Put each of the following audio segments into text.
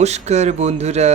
নমস্কার বন্ধুরা।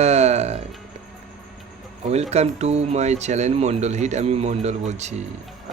Welcome to my channel Mondal hit আমি মণ্ডল বলছি।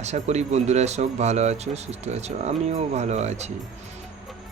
আশা করি বন্ধুরা সব ভালো আছো, সুস্থ আছো, আমিও ভালো আছি।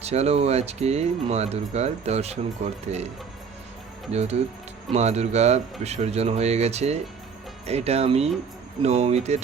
চলো আজকে মা দুর্গার দর্শন করতে। যেহেতু মা দুর্গা বিসর্জন হয়ে গেছে, এটা আমি নবমীতে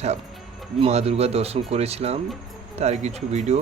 মা দুর্গা দর্শন করেছিলাম। তার কিছু ভিডিও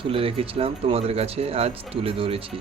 তুলে রেখেছিলাম তোমাদের কাছে, আজ তুলে ধরেছি।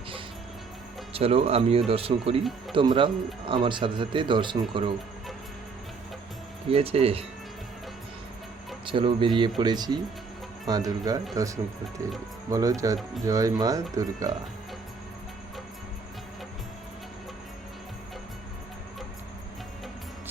চলো আমিও দর্শন করি, তোমরাও আমার সাথে সাথে দর্শন করো। ঠিক আছে? চলো বেরিয়ে পড়েছি মা দুর্গা দর্শন করতে। বলো জয় মা দুর্গা।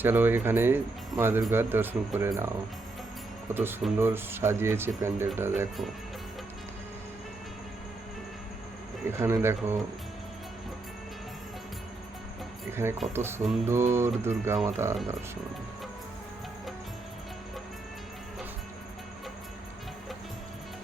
চলো এখানে মা দুর্গার দর্শন করে নাও। কত সুন্দর সাজিয়েছে প্যান্ডেলটা, দেখো। এখানে দেখো এখানে কত সুন্দর দুর্গা মাতা দর্শন।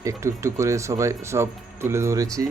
একটু একটু করে সবাই সব তুলে ধরেছি।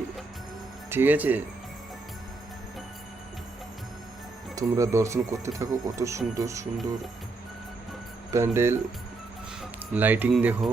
ঠিক আছে? তোমরা দর্শন করতে থাকো, কত সুন্দর সুন্দর প্যান্ডেল। লাইটিং দেখো।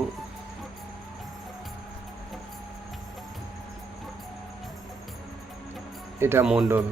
এটা মণ্ডল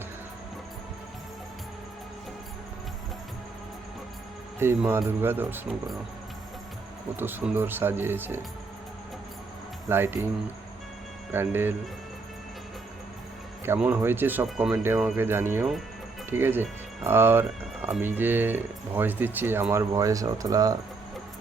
এই মা দুর্গা দর্শন করো। কত সুন্দর সাজিয়েছে। লাইটিং প্যান্ডেল। কেমন হয়েছে সব কমেন্টে আমাকে জানিও, ঠিক আছে? আর আমি যে ভয়েস দিচ্ছি, আমার ভয়েস অতটা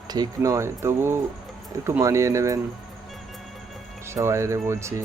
ঠিক নয়, তবু একটু মানিয়ে নেবেন। সবাইরে বলছি।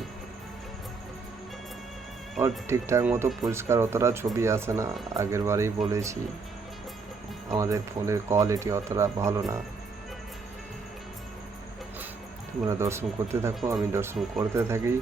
ওর ঠিকঠাক মতো পরিষ্কার অতটা ছবি আসে না, আগের বারেই বলেছি। আমাদের ফোনের কোয়ালিটি অতটা ভালো না। তোমরা দর্শন করতে থাকো, আমি দর্শন করতে থাকি।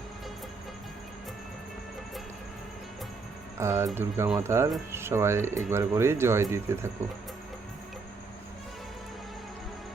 আর দুর্গা মাতার সবাই একবার করে জয় দিতে থাকো।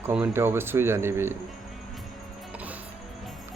কমেন্টে অবশ্যই জানিবে।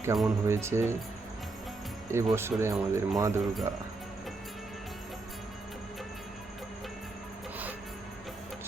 কেমন হয়েছে? এবছরে আমাদের মা দুর্গা।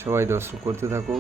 সবাই দর্শন করতে থাকো।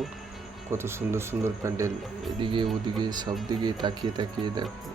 কত সুন্দর সুন্দর প্যান্ডেল। এদিকে, ওদিকে, সব দিকে তাকিয়ে তাকিয়ে দেখো।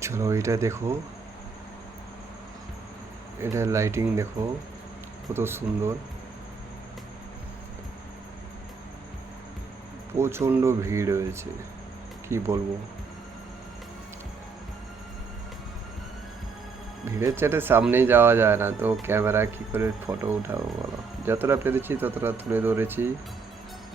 চলো, এটা দেখো। এটা লাইটিং দেখো। কত সুন্দর। প্রচণ্ড ভিড় হয়েছে কি বলব? ভিড়ের চাটে সামনেই যাওয়া যায় না, তো ক্যামেরা কি করে ফটো উঠাবো বলো? যতটা পেরেছি ততটা তুলে ধরেছি।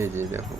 এই যে দেখো।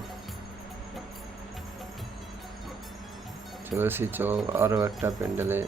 চলে এসেছি আরও একটা প্যান্ডেলে।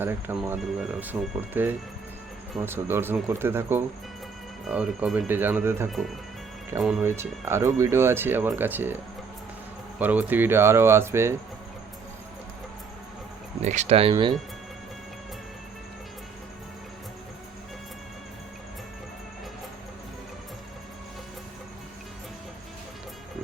আরেকটা মা দুর্গা দর্শন করতে। দর্শন করতে থাকো। আর কমেন্টে জানাতে থাকো কেমন হয়েছে আরও ভিডিও আছে আমার কাছে পরবর্তী ভিডিও আরও আসবে নেক্সট টাইমে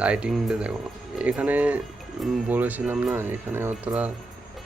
লাইটিংটা দেখো। এখানে বলেছিলাম না, এখানে অতটা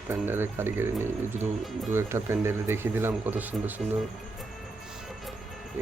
প্যান্ডেলে কারিগরি নেই। শুধু দু একটা প্যান্ডেলে দেখিয়ে দিলাম, কত সুন্দর সুন্দর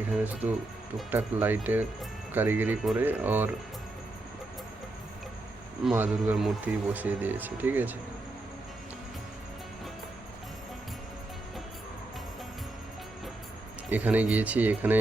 এখানে শুধু টুকটাক লাইটের কারিগরি করে আর মা দুর্গার মূর্তি বসিয়ে দিয়েছে ঠিক আছে? এখানে গিয়েছি এখানে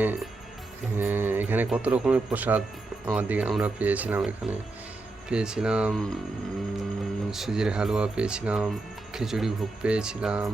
হ্যাঁ, এখানে কত রকমের প্রসাদ আমার দিকে আমরা পেয়েছিলাম এখানে। পেয়েছিলাম সুজির হালুয়া পেয়েছিলাম খিচুড়ি ভোগ পেয়েছিলাম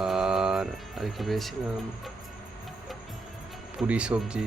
আর আর কি পেয়েছিলাম? পুরি সবজি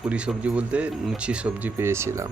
পুরি সবজি বলতে লুচি সবজি পেয়েছিলাম।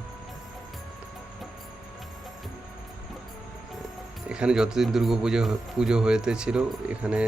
এখানে যতদিন দুর্গা পুজো পুজো হয়েছিল এখানে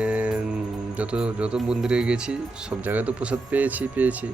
যত যত মন্দিরে গেছি, সব জায়গায় তো প্রসাদ পেয়েছি পেয়েছি।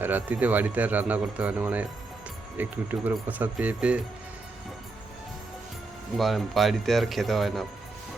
আর রাত্রিতে বাড়িতে আর রান্না করতে হয় না মানে একটু একটু করে প্রসাদ পেয়ে পেয়ে বাড়িতে আর খেতে হয় না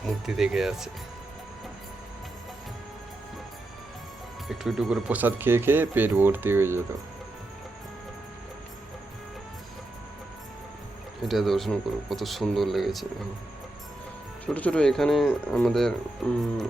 মূর্তি দেখে আছে একটু একটু করে প্রসাদ খেয়ে খেয়ে পেট ভর্তি হয়ে যেত। এটা দর্শন করো কত সুন্দর লেগেছে। ছোট ছোট এখানে আমাদের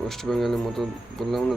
ওয়েস্ট বেঙ্গলের মতো বললাম না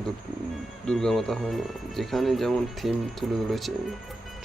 দুর্গা মাতা হয় না। যেখানে যেমন থিম তুলে ধরেছে,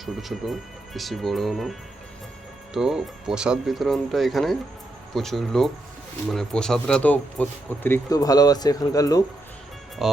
ছোট ছোট, বেশি বড়ও না তো প্রসাদ বিতরণটা এখানে প্রচুর লোক মানে প্রসাদরা তো অতিরিক্ত ভালোবাসে এখানকার লোক।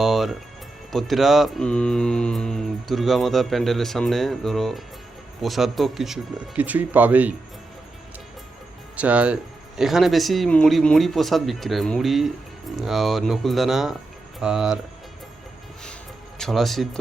আর প্রতিটা দুর্গা মাতা প্যান্ডেলের সামনে ধরো প্রসাদ তো কিছু, কিছুই পাবেই। চাই, এখানে বেশি মুড়ি মুড়ি প্রসাদ বিক্রি হয়। মুড়ি নকুলদানা আর ছলা সিদ্ধ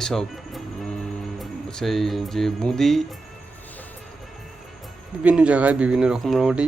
এসব সেই যে বুঁদি বিভিন্ন জায়গায় বিভিন্ন রকম মোটামুটি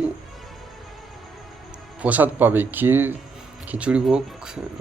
প্রসাদ পাবে। ক্ষীর খিচুড়ি ভোগ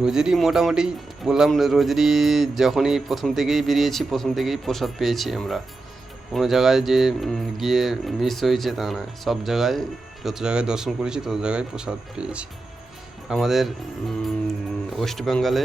রোজেরই মোটামুটি বললাম রোজেরই যখনই প্রথম থেকেই বেরিয়েছি, প্রথম থেকেই প্রসাদ পেয়েছি আমরা। কোনো জায়গায় যে গিয়ে মিস হয়েছে তা না। সব জায়গায়, যত জায়গায় দর্শন করেছি, তত জায়গায় প্রসাদ পেয়েছি। আমাদের ওয়েস্ট বেঙ্গলে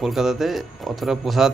কলকাতাতে অতটা প্রসাদ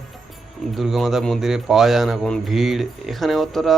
দুর্গা মাতার মন্দিরে পাওয়া যায় না, কোন ভিড়। এখানে অতটা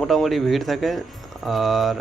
মোটামুটি ভিড় থাকে, আর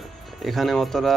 এখানে অতটা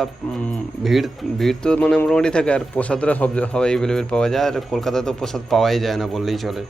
ভিড় ভিড় তো মানে মোটামুটি থাকে, আর প্রসাদটা সব সব অ্যাভেলেবেল পাওয়া যায়, আর কলকাতায় তো প্রসাদ পাওয়াই যায় না বললেই চলে।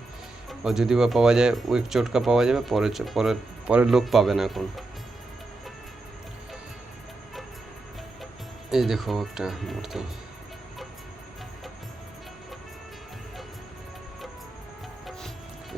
ও যদি বা পাওয়া যায় ওই চটকা পাওয়া যাবে পরে পরের পরের লোক পাবে না এখন। এই দেখো একটা মূর্তি।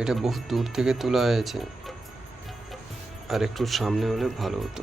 এটা বহু দূর থেকে তোলা হয়েছে। আর একটু সামনে হলে ভালো হতো।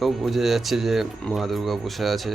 তো বোঝা যাচ্ছে যে মা দুর্গা বসে আছে।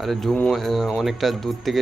আরে জুম অনেকটা দূর থেকে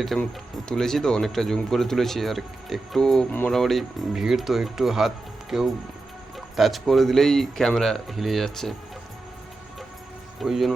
তুলেছি তো, অনেকটা জুম করে তুলেছি। আর একটু মোটামুটি ভিড় তো, একটু হাত কেউ টাচ করে দিলেই ক্যামেরা হিলে যাচ্ছে। ওই জন্য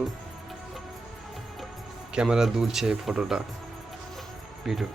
ক্যামেরা দুলছে ফটোটা ভিডিও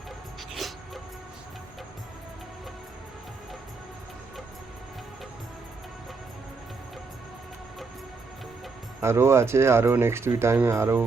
আরও আছে, আরও নেক্সট উইক টাইমে আরও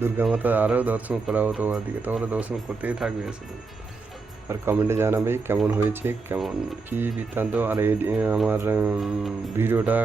দুর্গা মাতা আরও দর্শন করাবো তোমার দিকে, তোমরা দর্শন করতেই থাকবে শুধু আর কমেন্টে জানাবেই কেমন হয়েছে, কেমন কি বৃত্তান্ত, আর আমার ভিডিওটা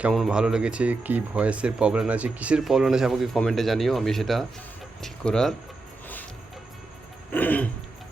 কেমন ভালো লেগেছে, কি ভয়েসের প্রবলেম আছে, কিসের প্রবলেম আছে আমাকে কমেন্টে জানিও, আমি সেটা ঠিক করার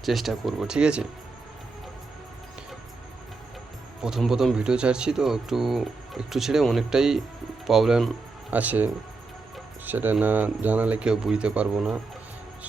চেষ্টা করব, ঠিক আছে? প্রথম প্রথম ভিডিও ছাড়ছি তো, একটু একটু ছেড়ে অনেকটাই প্রবলেম আছে, সেটা না জানালে কেউ বুঝতে পারব না।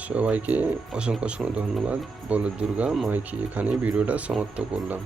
সবাইকে অসংখ্য অসংখ্য ধন্যবাদ। বলে দুর্গা, মাইকি এখানে ভিডিওটা সমাপ্ত করলাম।